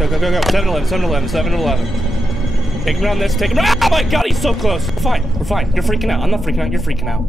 Go, go, go, go. 7-Eleven, 7-Eleven, 7-Eleven. Take him around this, take him Oh my god, he's so close. We're fine, we're fine. You're freaking out. I'm not freaking out, you're freaking out.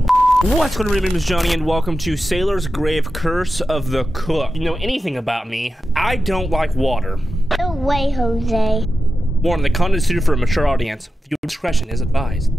What's going on, my name is Johnny, and welcome to Sailor's Grave Curse of the Cook. You know anything about me, I don't like water. No way, Jose. Warning, the content is suited for a mature audience. Viewer discretion is advised.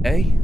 Okay?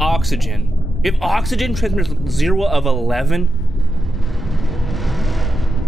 Oxygen. If oxygen transmits 0 of 11...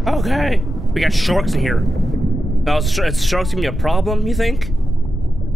Okay. We got sharks in here. Now, is, sharks gonna be a problem, you think?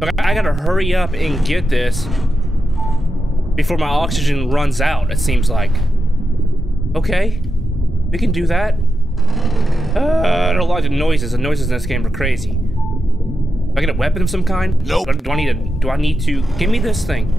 Look, I, gotta hurry up and get this before my oxygen runs out, it seems like. Okay. We can do that. Uh, I don't like the noises. The noises in this game are crazy. Do I get a weapon of some kind? Nope. Do, do I need to? Do I need to? Give me this thing.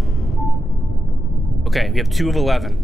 Okay, we have two of eleven.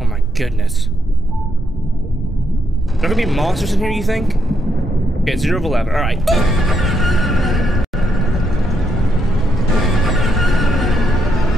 Oh my goodness. There gonna be monsters in here? You think? Okay, zero of eleven. All right.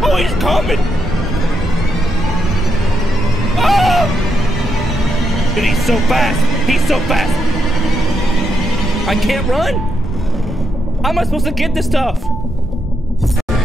Oh, he's coming! Ah! Oh! Dude, he's so fast! He's so fast! I can't run! How am I supposed to get this stuff?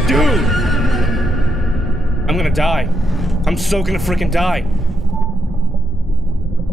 Dude! I'm gonna die. I'm so gonna freaking die.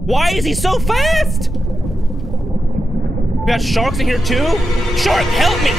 Why is he so fast? We got sharks in here too? Shark, help me!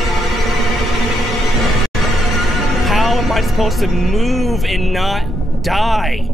How am I supposed to move and not die?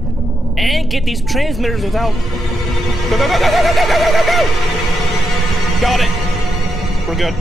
And get these transmitters without... Go, go, go, go, go, go, go, go, go, go! Got it. We're good.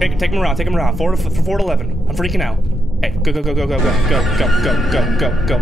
Take, take him around, take him around. 4 to, 4 to 11. I'm freaking out. Hey, go, go, go, go, go, go, go, go, go, go, go, go.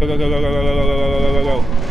Go, go, go, go, go, go, go, go, go, go, go, go.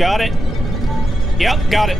Got it. Yep, got it.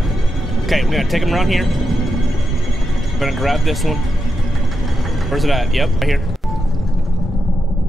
Okay, we're gonna take him around here. I'm gonna grab this one. Where's it at? Yep, right here.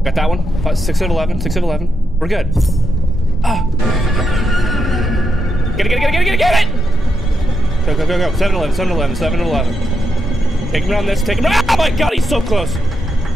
Got that one. Six of 11. Six of 11. We're good. Ah. Get it, get it, get it, get it, get it! Go, go, go, go. 7 11, 7 11, 7 11. Take him around this, take him around. Oh my god, he's so close.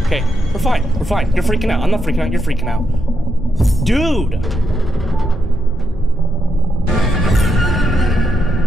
Okay, we're fine. We're fine. You're freaking out. I'm not freaking out. You're freaking out. Dude!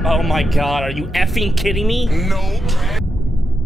Oh my god, are you effing kidding me? No.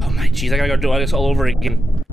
Oh my jeez, I gotta go do all this all over again.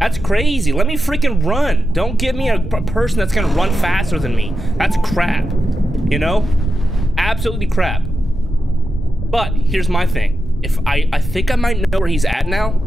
That's crazy. Let me freaking run. Don't give me a person that's gonna run faster than me. That's crap. You know? Absolutely crap. But here's my thing. If I, I think I might know where he's at now.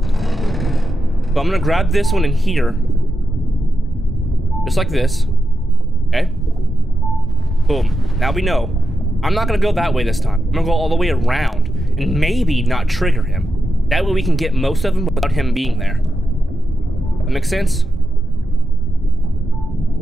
So I'm gonna grab this one in here. Just like this. Okay? Boom. Now we know. I'm not gonna go that way this time. I'm gonna go all the way around and maybe not trigger him. That way we can get most of him without him being there. That makes sense?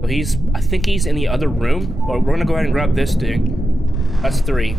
So he's, I think he's in the other room, but we're gonna go ahead and grab this thing. That's three.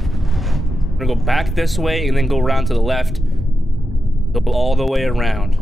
We're gonna go back this way and then go around to the left. Go all the way around.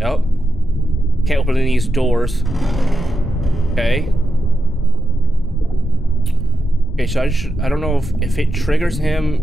Yep. Can't open any of these doors. Okay. Okay, so I, I don't know if, if it triggers him.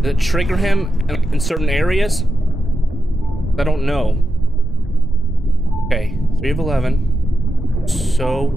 Does it trigger him in, in certain areas? I don't know. Okay, 3 of 11. So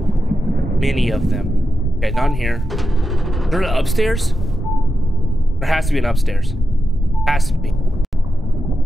many of them. Okay, not in here. An upstairs? There has to be an upstairs. Has to be.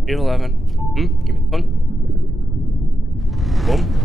3 of 11. Hmm, give me this one. Boom.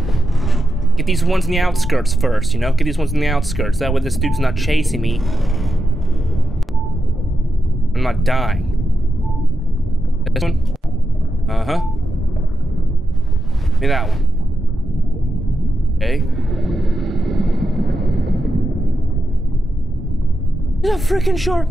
Get these ones in the outskirts first, you know? Get these ones in the outskirts. That way this dude's not chasing me. I'm not dying. This one? Uh-huh. Give me that one. Okay. There's a freaking shark!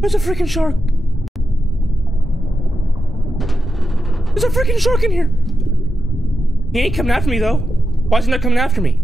There's a freaking shark! There's a freaking shark in here! He ain't coming after me, though. Why isn't that coming after me?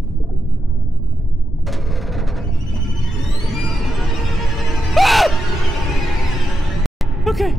Ah! Okay,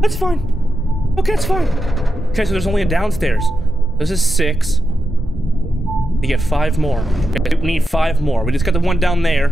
that's fine. Okay, that's fine. Okay, so there's only a downstairs. This is six. We get five more. Okay, we need five more. We just got the one down there.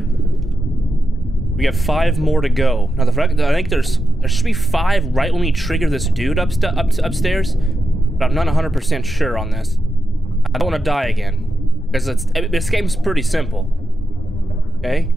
We got five more to go. Now, the I think there's there should be five right when we trigger this dude up, up upstairs, but I'm not 100% sure on this. I don't want to die again. Because it's, this game's pretty simple. Okay?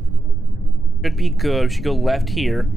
Should be good. We should go left here.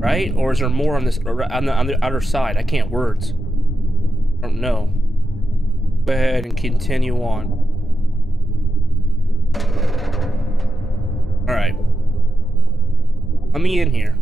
Right? Or is there more on this on the on the outer side? I can't words. I don't know. Go ahead and continue on. Alright. Let me in here.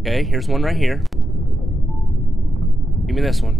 Okay, here's one right here. Give me this one.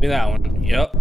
Give me that one. Yep.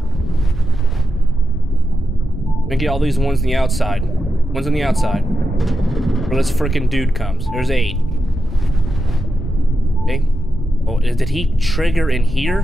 And get all these ones on the outside. Ones on the outside. Where this freaking dude comes. There's eight. Okay. Oh, did he trigger in here?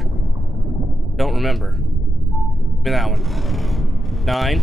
Don't remember. Give me that one. Nine.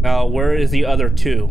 Now, where is the other two?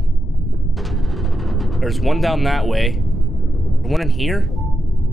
There's one down that way. One in here?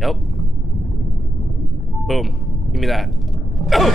Yep. Boom. Give me that. Oh!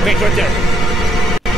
Okay, right there.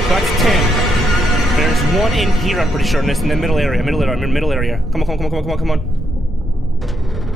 That's 10. There's one in here, I'm pretty sure, in this in the middle area. Middle area, middle area. Come on, come on, come on, come on, come on, come on.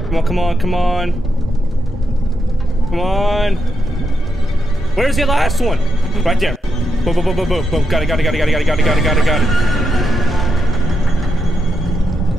Come on, come on, come on. Come on. Where's the last one? Right there. Boom, boom, boom, boom, boom, boom. Got it, got it, got it, got it, got it, got it, got it, got it, got it.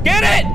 Get it!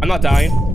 I'm not dying.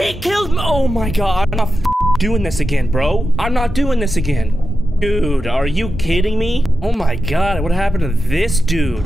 He killed me! Oh my god, I'm not doing this again, bro. I'm not doing this again. Dude, are you kidding me? Oh my god, what happened to this dude?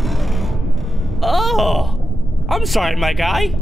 Oh! I'm sorry, my guy.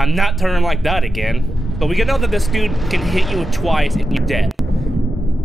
I'm not turning like that again. But we can know that this dude can hit you twice and you're dead.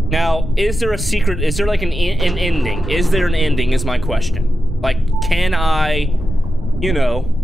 Now, is there a secret? Is there like an, an ending? Is there an ending is my question. Like, can I, you know,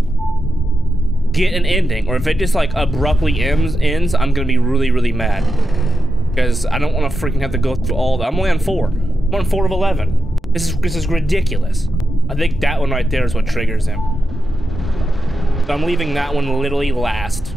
get an ending? Or if it just like abruptly ends, ends I'm gonna be really, really mad. Because I don't want to freaking have to go through all that. I'm only on four. I'm on four of 11. This is, this is ridiculous. I think that one right there is what triggers him. So I'm leaving that one literally last.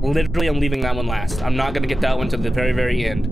Literally, I'm leaving that one last. I'm not gonna get that one to the very, very end.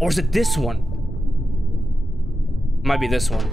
Or is it this one? Might be this one.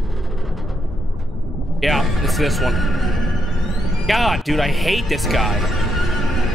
Yeah, it's this one. God, dude, I hate this guy.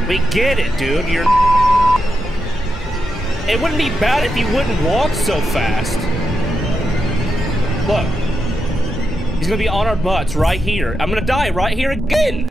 We get it, dude. You're... It wouldn't be bad if he wouldn't walk so fast. Look. He's gonna be on our butts right here. I'm gonna die right here again.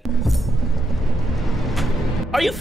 Are you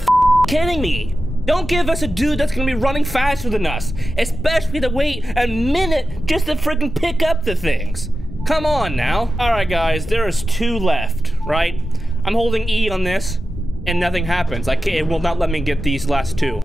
kidding me? Don't give us a dude that's gonna be running faster than us, especially to wait a minute just to freaking pick up the things. Come on now. All right, guys, there is two left, right? I'm holding E on this, and nothing happens. I can't, it will not let me get these last two.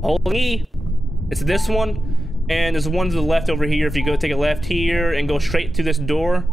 Holding E. It's this one, and there's one to the left over here. If you go take a left here and go straight to this door,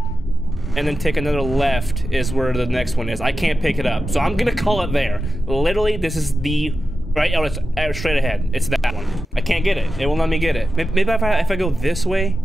and then take another left is where the next one is. I can't pick it up, so I'm gonna call it there. Literally, this is the right. Oh, it's uh, straight ahead. It's that one. I can't get it. It not let me get it. Maybe if I if I go this way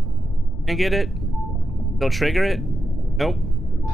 and get it, They'll trigger it? Nope.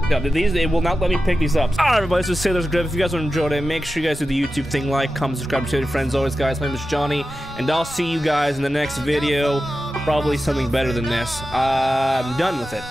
Yeah, these they will not let me pick these up. Alright, everybody, this is Sailor's Grip. If you guys enjoyed it, make sure you guys do the YouTube thing, like, comment, subscribe, share your friends. Always, guys, my name is Johnny, and I'll see you guys in the next video. Probably something better than this. I'm done with it.